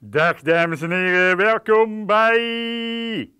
Dag dames en heren, welkom bij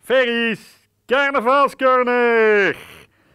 Ferry's Carnavalscorner.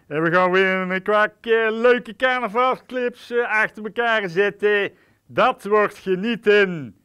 En we gaan weer een kwak leuke carnavalsclips eh, achter elkaar zetten. Dat wordt genieten.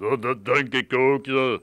Ja, dat denk ik ook, ja.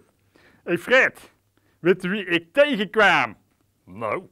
Hey Fred, weet wie ik tegenkwam? Nou,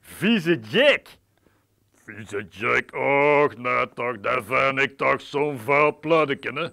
Vieze Jack. vieze Jack, och, nou toch, daar vind ik toch zo'n vuil pladdeken, hè.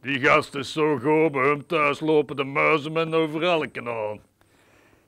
Die gast is zo goed, bij hem thuis lopen de muizen met overal aan.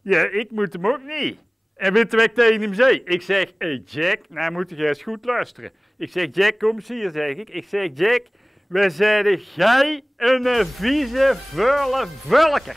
Ja, ik moet hem ook niet. En weet je wat ik tegen hem zei? Ik zeg, hey Jack, nou moet je eens goed luisteren. Ik zeg, Jack, kom eens hier, zeg ik. Ik zeg, Jack, wij zeiden, jij een vieze, vuile vulker.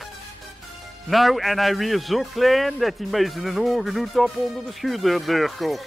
Nou, en hij weer zo klein dat hij met zijn ogen niet op onder de schuurdeur komt.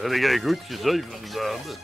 Heb jij goed gezeven, Zaande?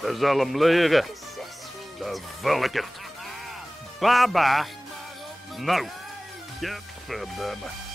Dat zal hem leren. Dat velkert. Baba, Nou, godverdamme. Laat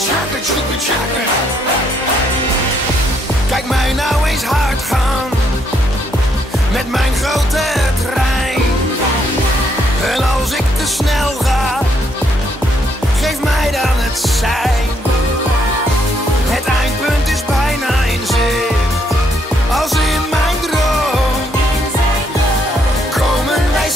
chocolate, chocolate, chocolate. Kijk mij nou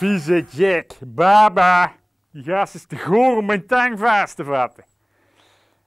vieze Jack. Baba, die gast is te goor om mijn tang vast te vatten.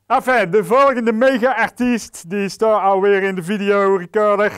Enfin, de volgende mega-artiest, die staat alweer in de videorecorder.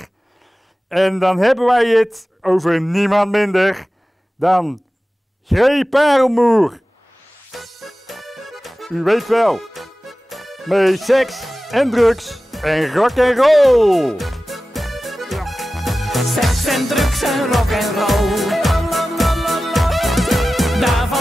En dan hebben wij het over niemand minder dan Grey Parelmoer. U weet wel, met seks en drugs en rock and roll. Seks en drugs en rock en roll.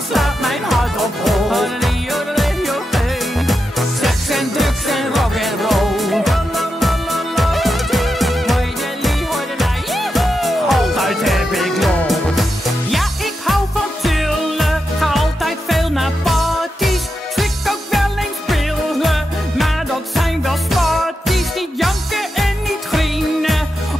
Slaat mijn hart op hol.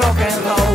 Rock en roll.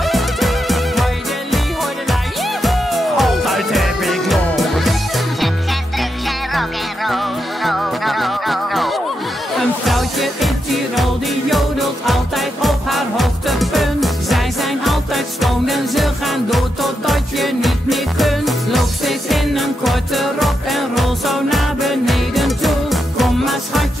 Schatje,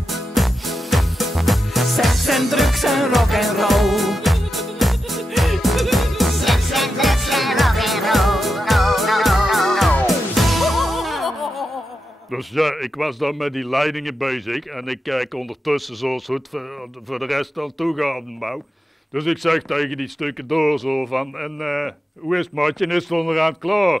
ik was dan met die leidingen bezig en ik kijk ondertussen zoals het voor, voor de rest aan toe gaat. Dus ik zeg tegen die stukken door zo van, en eh, hoe is het matje, is het onderaan klaar?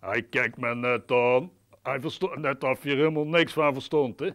Hij kijkt me net aan, hij verstond, net of je er helemaal niks van verstond hè.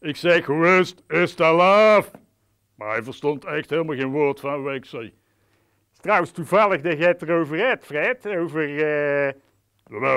Ik zeg, hoe is het, is het al af? Maar hij verstond echt helemaal geen woord van wat ik zei. trouwens toevallig dat jij het erover hebt, Fred. Over, eh,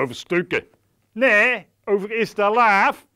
over stukken. nee, over Is het al af?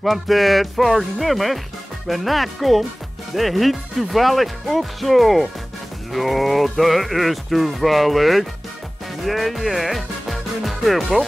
Want eh, het volgende nummer, waarna komt, dat heet toevallig ook zo. Ja, dat is toevallig. Ja, ja, in de purple.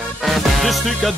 De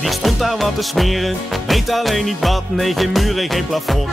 die stond daar wat te smeren. Weet alleen niet wat, nee geen muren, geen plafond.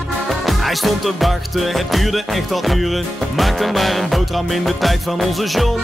Hij stond te wachten, het duurde echt al uren. Maakte maar een boterham in de tijd van onze John.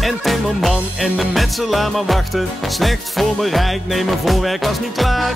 En Timmerman en de metselaar maar wachten. Slecht voorbereid, nee mijn voorwerk was niet klaar.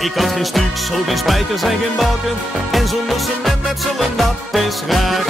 Ik had geen stuks, ook geen spijkers en geen balken. En zonder cement metselen, dat is raar.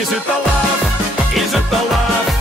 Is het al af? Is het al af?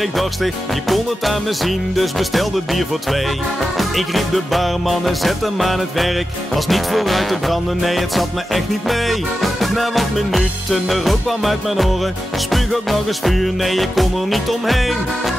Je kon het aan me zien, dus bestelde bier voor twee. Ik riep de barman en zette hem aan het werk. Was niet vooruit te branden, nee, het zat me echt niet mee. Na wat minuten, de rook kwam uit mijn oren. Spuug ook nog eens vuur, nee, ik kon er niet omheen.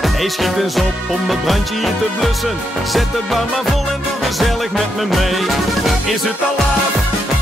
Hey, schiet eens op om het brandje hier te blussen. Zet de bar maar vol en doe gezellig met me mee. Is het al af?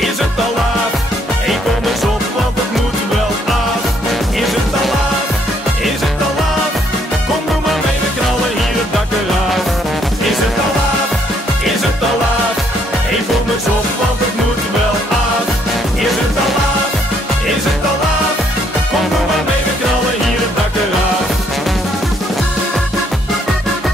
Is het al af? Hey, kom eens op,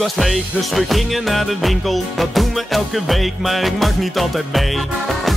Koelkast leeg, dus we gingen naar de winkel. Dat doen we elke week, maar ik mag niet altijd mee.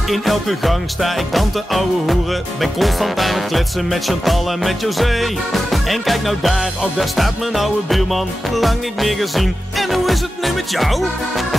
In elke gang sta ik dan te ouwe hoeren. Ben constant aan het kletsen met Chantal en met José. En kijk nou daar, ook daar staat mijn oude buurman. Lang niet meer gezien. En hoe is het nu met jou?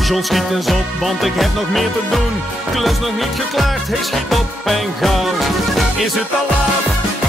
John schiet eens op, want ik heb nog meer te doen. Klus nog niet geklaard, hey schiet op en gauw. Is het al af?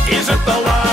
Is het al af?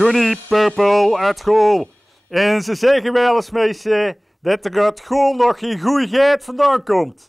Johnny Purple uit school. En ze zeggen wel eens meisje dat er uit school nog geen goeie geit vandaan komt.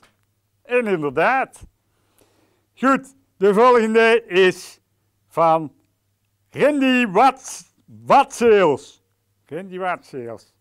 En inderdaad. Goed, de volgende is van Randy Watts, Watseels. Randy Watseels.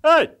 Hé, hey,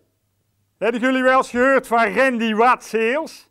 hebben jullie wel eens gehoord van Randy Watseels?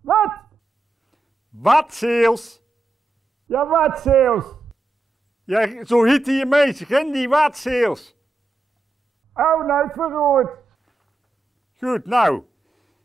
Wat? Watseels. Ja, Watseels. Ja, zo heet hij meest. Randy Watseels. Oh, nou, verroerd. Goed, nou.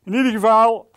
In ieder geval,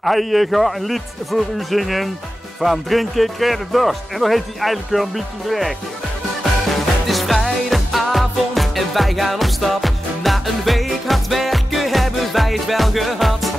hij eh, gaat een lied voor u zingen van Drinken krijg de dorst. En dan heet hij eigenlijk wel een beetje gelijk. Het is vrijdagavond en wij gaan op stap. Na een week hard werken hebben wij het wel gehad.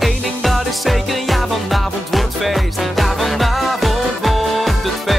Eén ding dat is zeker, ja vanavond wordt het feest. Ja vanavond wordt het feest.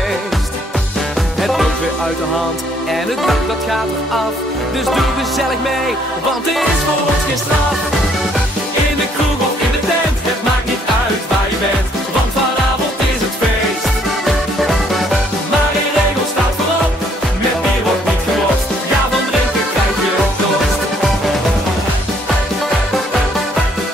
Uit de hand en het dak dat gaat eraf. Dus doe gezellig mee, want het is voor ons geen straf.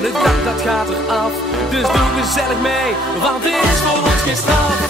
En het dak dat gaat eraf. Dus doe gezellig mee, want het is voor ons geen straf.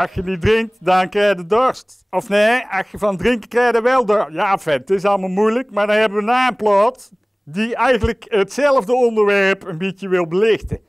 Als je niet drinkt, dan krijg je dorst. Of nee, als je van drinken krijg je wel dorst. Ja, vet, het is allemaal moeilijk, maar dan hebben we na een plaat die eigenlijk hetzelfde onderwerp een beetje wil belichten.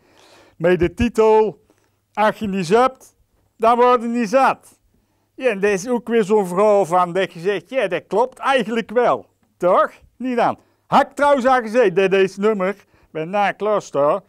Met de titel, als je niet zuipt, dan word je niet zat. Ja, en dat is ook weer zo'n verhaal van dat je zegt, ja, dat klopt eigenlijk wel. Toch? Niet dan. Had ik trouwens al gezegd dat deze nummer bij Na Klooster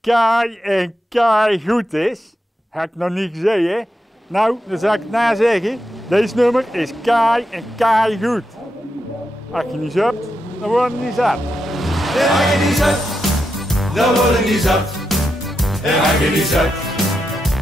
kei en kei goed is. Had ik nog niet gezegd, hè? Nou, dan zal ik het na zeggen. Deze nummer is kei en kei goed. Als je niet zuipt, dan word je niet zat. Je niet zat, dan word je niet zat. En als je niet zat,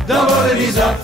dan word je niet zat.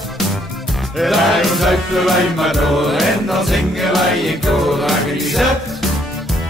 En daarom zuipen wij maar door en dan zingen wij in koor. Als je niet zat,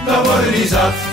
dan word je niet zat.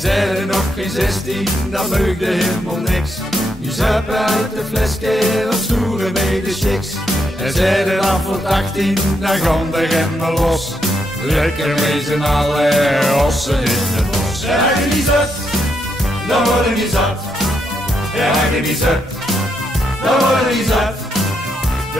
Zijn er nog geen zestien, dan meugde helemaal niks. Je zuipen uit de flesje of stoeren bij de chicks. En zijn er dan voor 18, dan gaan de remmen los. Lekker mee z'n allen ossen in het bos. Als je niet zat, dan word je niet zat. Als je niet zat, dan word je niet zat.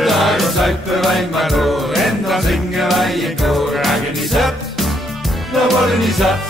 Daarom zuipen wij maar door en dan zingen wij in koor. Als je niet zat, dan word je niet zat.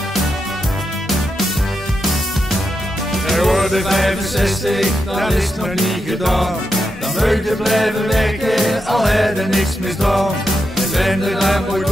Er worden 65, dan is nog niet gedaan. Dan moet je blijven werken, al heb je niks misdaan. En zijn er dan mooi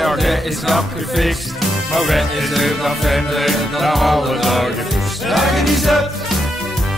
ja, dat is nog gefixt. Maar wat is er dan verder dan alle dagen fixt? En als je niet zat,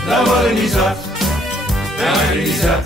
dan word je niet zat. En als je niet zat,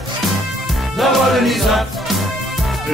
dan word je niet zat.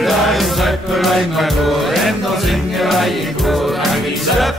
Daarom zuipen wij maar door en dan zingen wij in koor. Je niet zat,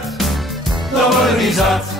dan worden niet zat.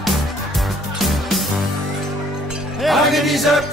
Aggeniezup,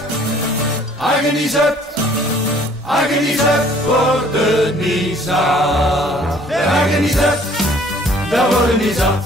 aggeniezup worden niet zat. Aggeniezup, dan worden niet zat.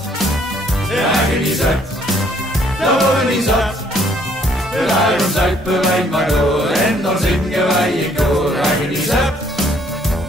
Aggeniezup, dan worden niet zat. Daarom zuipen wij maar door en dan zingen wij in koor. Aggeniezup,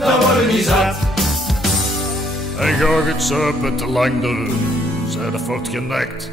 dan worden niet zat. En ga het zuipen te lang door, zij de fort genekt.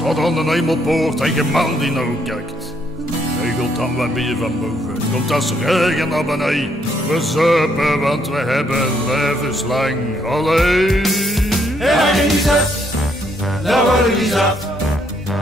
Staat aan de hemelpoort en geen man die nou kijkt. Regelt dan wat bier van boven, komt als regen naar beneden. We zuipen, want we hebben levenslang alleen. Aggeniezup, dan worden niet zat.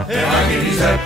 Aggeniezup,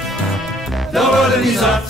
dan worden niet zat.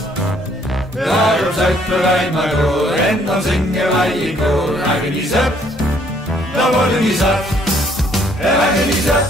Daarom zuipen wij maar door en dan zingen wij in koor. Aggeniezup, dan worden niet zat. Aggeniezup,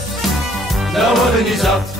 dan worden niet zat.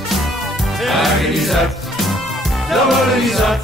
Aggeniezup, dan worden niet zat.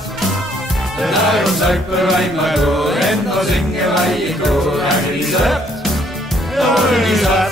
Daarom zuipen wij maar door en dan zingen wij in koor. Aggeniezup, dan worden niet zat.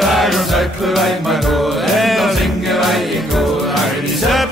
Daarom zuipen wij maar door en dan zingen wij in koor. Aggeniezup,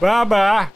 Baba,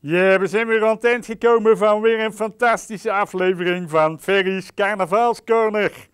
ja, we zijn weer aan het eind gekomen van weer een fantastische aflevering van Ferry's Carnavalscorner.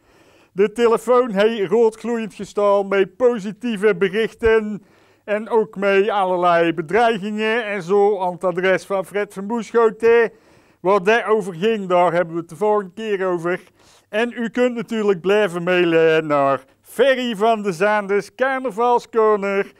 De telefoon heeft roodgloeiend gestaan met positieve berichten en ook met allerlei bedreigingen en zo aan het adres van Fred van Boeschoten. Waar daarover ging, daar hebben we het de volgende keer over. En u kunt natuurlijk blijven mailen naar Ferry van de Zaandes Carnavalscorner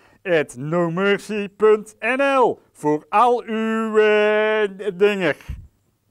nomercy.nl voor al uw eh, dingen.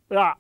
Ja.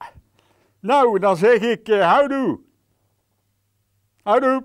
Nou, dan zeg ik eh, houdoe. Houdoe.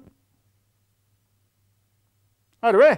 Houdoe. hè.